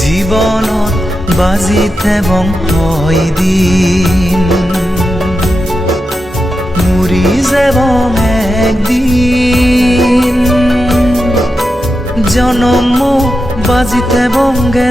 জীৱনত বাজিত এবং হয় দিন। মরি যাব একদিন। জনম বাজিতে বঙ্গে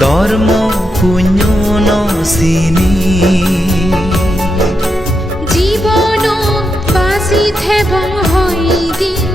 ধর্ম পুণ্য নসিনী। জীবন বাজিত এবং হইদিন মরি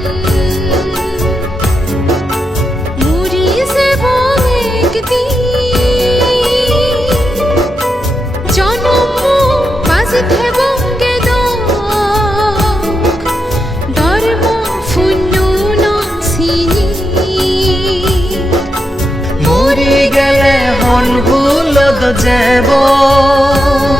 মরি গেলে হন ভুলত যাব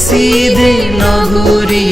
সিদে নগরী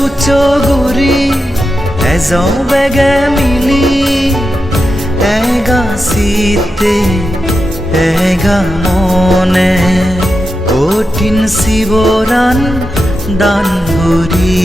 গুৰি এজন বেগে মিলি এগা শীতে এগা মনে। কঠিন শিবরান দান কৰি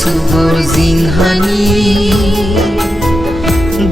শুভর জিনহানি।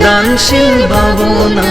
দানশীল ভাবনা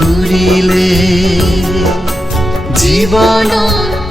ঘুরিলে জীবন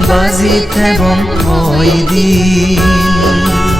বাজিত এবং হয় দিন।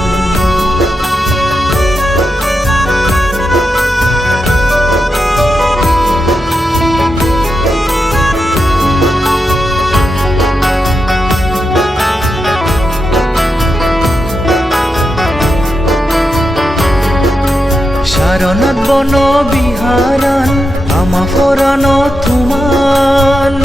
শাৰণত বন বিহাৰান আমা ফৰণত থুমান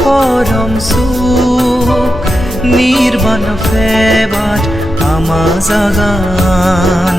পৰম সুখ নিৰ্বাণ ফেবাত আমা জাগান।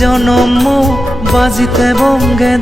জনম বাজিতে বঙ্গে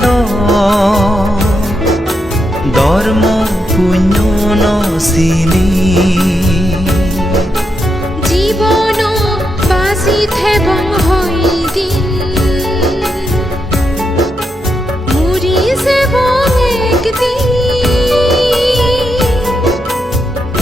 ধর্ম পুণ্য নসিনী জীবন বাজিত একদিন।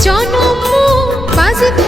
জনম বাজিত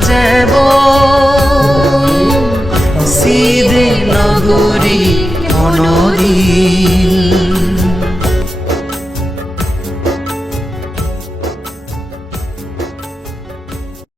যাব সিদে নগরী অনদিন